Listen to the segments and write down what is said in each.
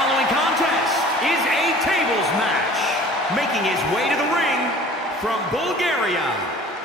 following contest is a tables match. Making his way to the ring from Bulgaria,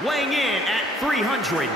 weighing in at 304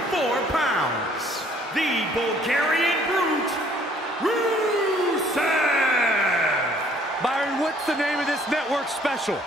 pounds, the Bulgarian Brute, Rusev! Byron, what's the name of this network special?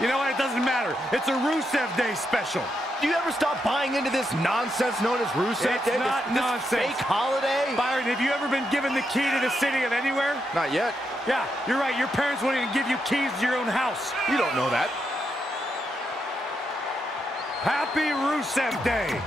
You know what? It doesn't matter. It's a Rusev Day special. Do you ever stop buying into this nonsense known as Rusev It's Day? not this, this nonsense. fake holiday? Byron, have you ever been given the key to the city of anywhere? Not yet. Yeah, you're right. Your parents won't even give you keys to your own house. You don't know that. Happy Rusev Day.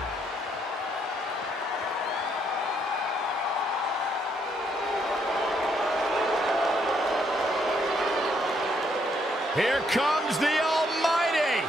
Here comes the almighty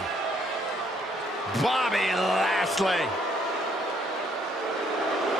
Bobby Lashley.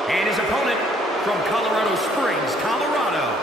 And his opponent from Colorado Springs, Colorado,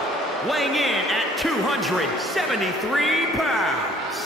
weighing in at 273 pounds,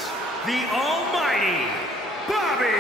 the almighty Bobby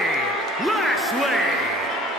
Lashley.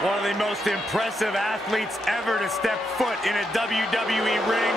One of the most impressive athletes ever to step foot in a WWE ring.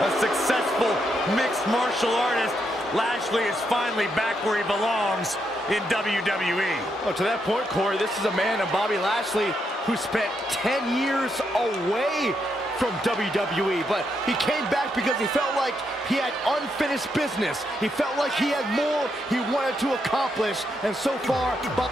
A successful mixed martial artist. Lashley is finally back where he belongs in WWE. Oh, to that point, Corey, this is a man of Bobby Lashley who spent 10 years away from WWE, but he came back because he felt like he had unfinished business. He felt like he had more he wanted to accomplish, and so far, Bob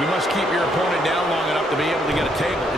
You must keep your opponent down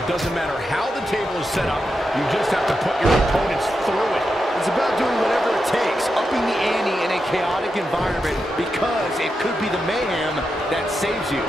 It doesn't matter how the table is set up. You just have to put your opponents through it. It's about doing whatever it takes, upping the ante in a chaotic environment because it could be the mayhem that saves you.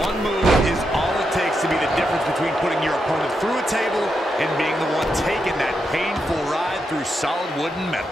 One move is all it takes to be the difference between putting your opponent through a table and being the one taking that painful ride through solid wood and metal.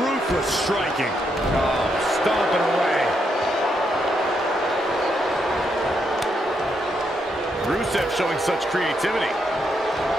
Ruthless striking. Oh, stomping away. Rusev showing such creativity.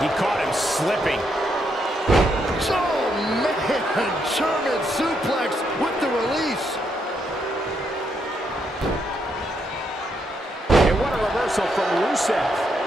He caught him slipping. Oh, man! German suplex with the release. And what a reversal from Rusev.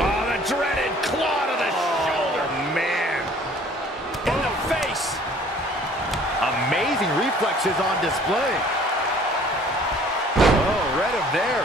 Oh, the dreaded claw to the shoulder. Man. In the face. Amazing reflexes on display. Oh, read him there.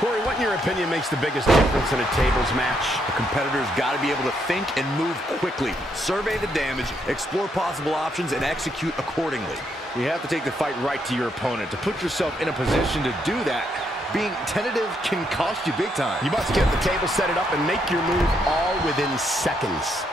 Corey, what in your opinion makes the biggest difference in a tables match? A competitor's got to be able to think and move quickly, survey the damage, explore possible options, and execute accordingly. You have to take the fight right to your opponent. To put yourself in a position to do that, being tentative can cost you big time. You must get the table, set it up, and make your move all within seconds.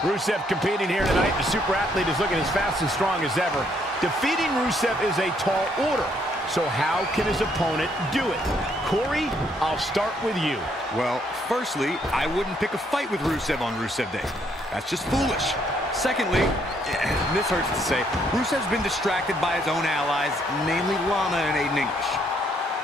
Rusev competing here tonight. The super athlete is looking as fast and strong as ever. Defeating Rusev is a tall order. So how can his opponent do it? Corey, I'll start with you. Well, firstly, I wouldn't pick a fight with Rusev on Rusev Day. That's just foolish. Secondly, eh, this hurts to say, Rusev's been distracted by his own allies, namely Lana and Aiden English.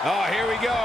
Oh, here we go.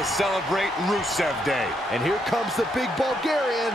To celebrate Rusev Day. And here comes the big Bulgarian.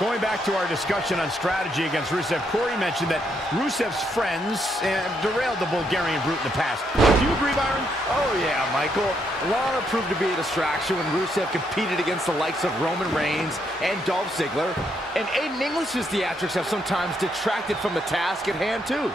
Going back to our discussion on strategy against Rusev, Corey mentioned that Rusev's friends uh, derailed the Bulgarian brute in the past. Do you agree, Byron? Oh, yeah, Michael. Lana proved to be a distraction when Rusev competed against the likes of Roman Reigns and Dolph Ziggler. And Aiden English's theatrics have sometimes detracted from the task at hand, too.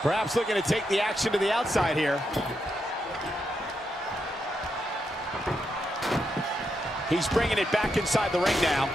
Perhaps looking to take the action to the outside here. He's bringing it back inside the ring now.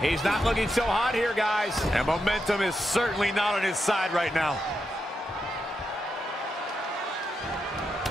He's not looking so hot here, guys. And momentum is certainly not on his side right now.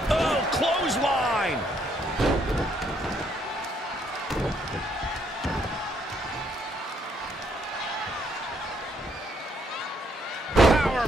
Oh, clothesline. Power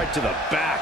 Right to the back.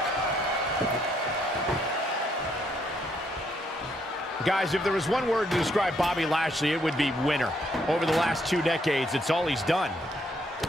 Guys, if there was one word to describe Bobby Lashley, it would be winner. Over the last two decades, it's all he's done.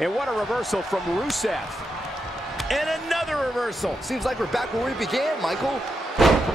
And what a reversal from Rusev. And another reversal. Seems like we're back where we began, Michael.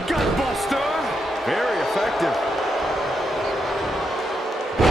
Gutbuster. Very effective.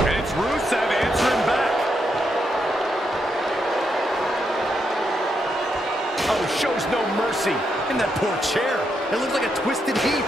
And it's Rusev answering back. Oh, shows no mercy. In that poor chair. It looks like a twisted heap.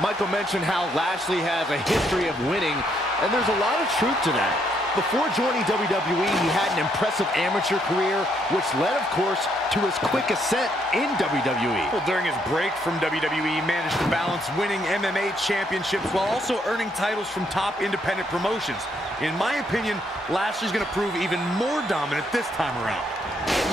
Michael mentioned how Lashley has a history of winning, and there's a lot of truth to that. Before joining WWE, he had an impressive amateur career, which led, of course, to his quick ascent in WWE. Well, during his break from WWE, he managed to balance winning MMA championships while also earning titles from top independent promotions. In my opinion, Lashley's going to prove even more dominant this time around.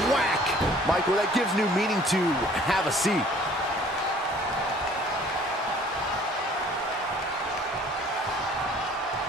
Whack! Michael, that gives new meaning to have a seat.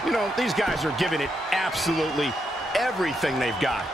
You know, these guys are giving it absolutely everything they've got.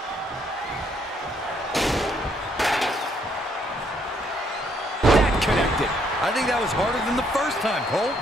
That connected. I think that was harder than the first time, Cole.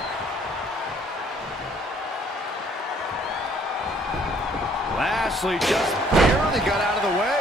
Lashley just barely got out of the way.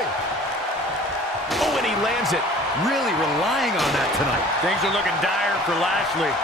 Oh, and he lands it. Really relying on that tonight. Things are looking dire for Lashley.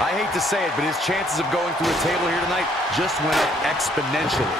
I hate to say it, but his chances of going through a table here tonight just went up exponentially.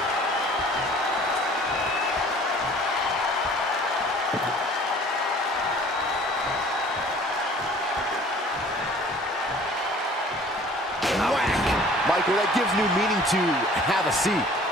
Whack! Michael, that gives new meaning to have a seat.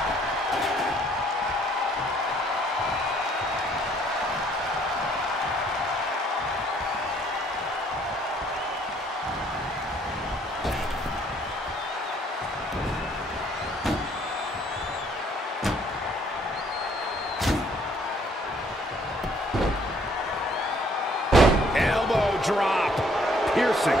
Piercing.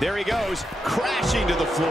There he goes, crashing to the floor.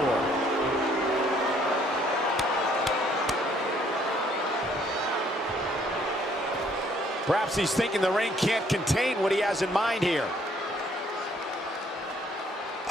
Perhaps he's thinking the ring can't contain what he has in mind here.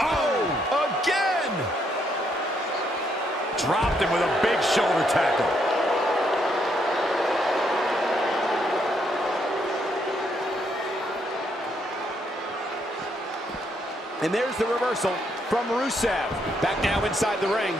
Oh, again! Dropped him with a big shoulder tackle. And there's the reversal from Rusev. Back now inside the ring.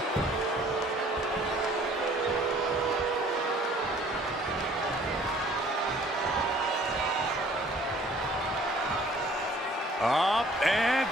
Up and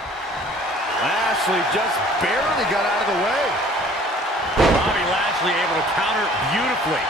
Lashley just barely got out of the way. Bobby Lashley able to counter beautifully.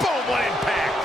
Boom, what impact!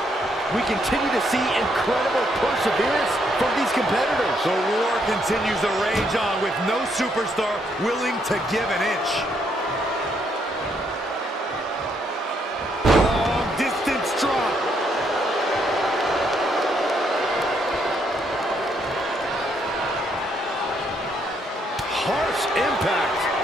We continue to see incredible perseverance from these competitors. The war continues to rage on with no superstar willing to give an inch.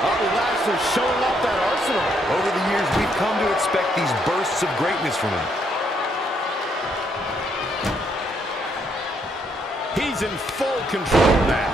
Bobby Lashley showing off that arsenal. Over the years, we've come to expect these bursts of greatness from him. He's in full control now.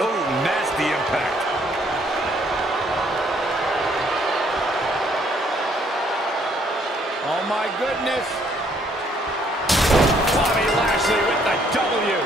Oh, nasty impact. Oh my goodness. The W.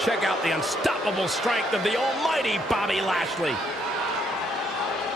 Check out the unstoppable strength of the almighty Bobby Lashley.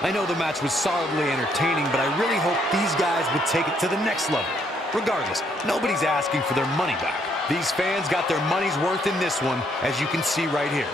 I know the match was solidly entertaining, but I really hope these guys would take it to the next level. Regardless, nobody's asking for their money back. These fans got their money's worth in this one, as you can see right here.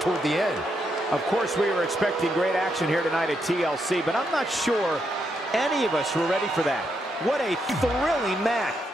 Toward the end. Of course, we were expecting great action here tonight at TLC, but I'm not sure any of us were ready for that. What a thrilling match.